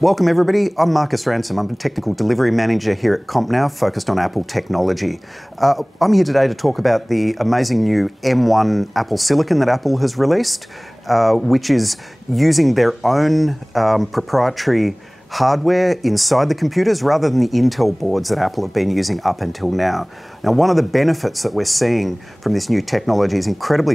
Welcome everybody, I'm Marcus Ransom. I'm a Technical Delivery Manager here at CompNow, focused on Apple technology. Uh, I'm here today to talk about the amazing new M1 Apple Silicon that Apple has released, uh, which is using their own um, proprietary hardware inside the computers rather than the Intel boards that Apple have been using up until now. Now, one of the benefits that we're seeing from this new technology is incredibly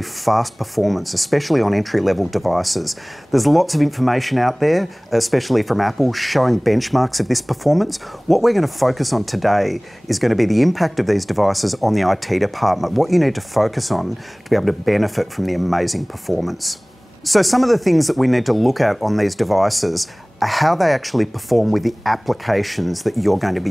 fast performance, especially on entry level devices. There's lots of information out there, especially from Apple, showing benchmarks of this performance. What we're going to focus on today is going to be the impact of these devices on the IT department, what you need to focus on to be able to benefit from the amazing performance. So, some of the things that we need to look at on these devices how they actually perform with the applications that you're going to be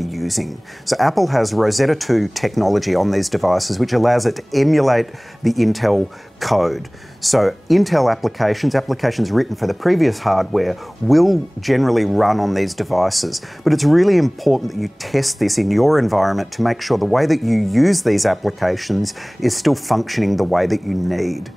using. So Apple has Rosetta 2 technology on these devices, which allows it to emulate the Intel code. So Intel applications, applications written for the previous hardware, will generally run on these devices. But it's really important that you test this in your environment to make sure the way that you use these applications is still functioning the way that you need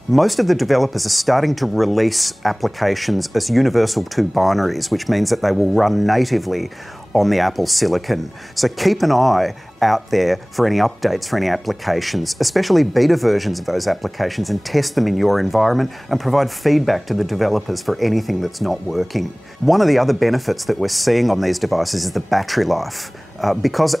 most of the developers are starting to release applications as universal two binaries, which means that they will run natively on the Apple Silicon. So keep an eye out there for any updates for any applications, especially beta versions of those applications, and test them in your environment and provide feedback to the developers for anything that's not working. One of the other benefits that we're seeing on these devices is the battery life. Uh, because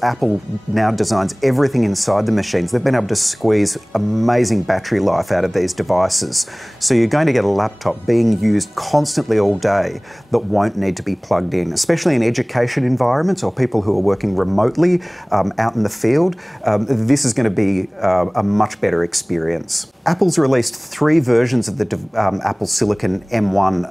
Apple now designs everything inside the machines, they've been able to squeeze amazing battery life out of these devices. So you're going to get a laptop being used constantly all day that won't need to be plugged in, especially in education environments or people who are working remotely um, out in the field. Um, this is going to be uh, a much better experience. Apple's released three versions of the um, Apple Silicon M1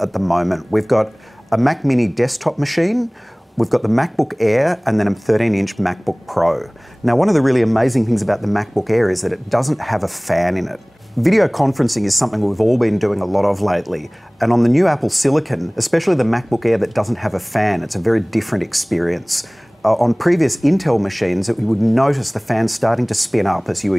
at the moment. We've got a Mac Mini desktop machine, We've got the MacBook Air and then a 13 inch MacBook Pro. Now, one of the really amazing things about the MacBook Air is that it doesn't have a fan in it. Video conferencing is something we've all been doing a lot of lately. And on the new Apple Silicon, especially the MacBook Air that doesn't have a fan, it's a very different experience. Uh, on previous Intel machines, you would notice the fan starting to spin up as you were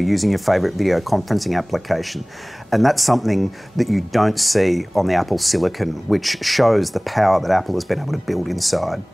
using your favorite video conferencing application. And that's something that you don't see on the Apple Silicon, which shows the power that Apple has been able to build inside.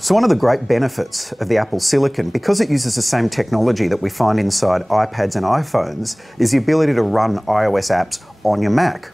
So one of the great benefits of the Apple Silicon, because it uses the same technology that we find inside iPads and iPhones, is the ability to run iOS apps on your Mac.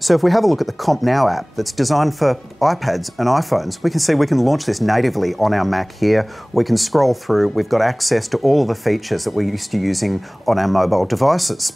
So if we have a look at the CompNow app that's designed for iPads and iPhones, we can see we can launch this natively on our Mac here. We can scroll through, we've got access to all of the features that we're used to using on our mobile devices.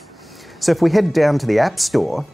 So if we head down to the App Store,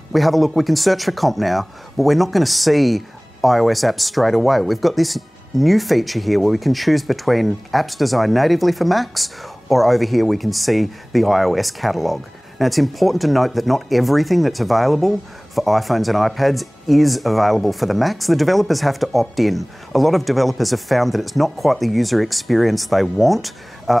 we have a look, we can search for CompNow, but we're not going to see iOS apps straight away. We've got this new feature here where we can choose between apps designed natively for Macs or over here we can see the iOS catalog. Now it's important to note that not everything that's available for iPhones and iPads is available for the Macs. The developers have to opt in. A lot of developers have found that it's not quite the user experience they want. Uh,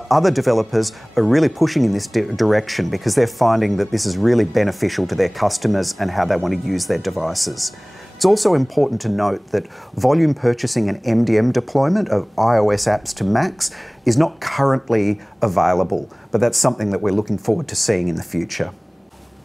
other developers are really pushing in this di direction because they're finding that this is really beneficial to their customers and how they want to use their devices. It's also important to note that volume purchasing and MDM deployment of iOS apps to Macs is not currently available, but that's something that we're looking forward to seeing in the future.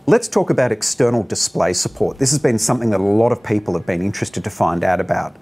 Let's talk about external display support. This has been something that a lot of people have been interested to find out about.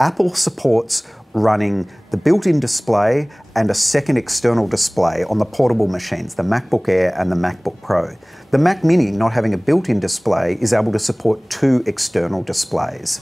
Apple supports running the built-in display and a second external display on the portable machines, the MacBook Air and the MacBook Pro. The Mac Mini, not having a built-in display, is able to support two external displays.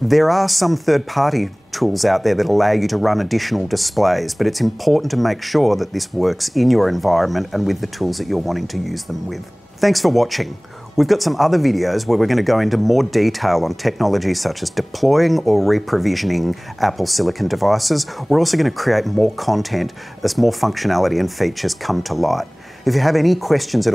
There are some third-party tools out there that allow you to run additional displays, but it's important to make sure that this works in your environment and with the tools that you're wanting to use them with. Thanks for watching. We've got some other videos where we're going to go into more detail on technologies such as deploying or reprovisioning Apple Silicon devices. We're also going to create more content as more functionality and features come to light. If you have any questions at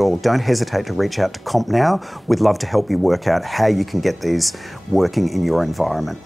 all, don't hesitate to reach out to CompNow. We'd love to help you work out how you can get these working in your environment.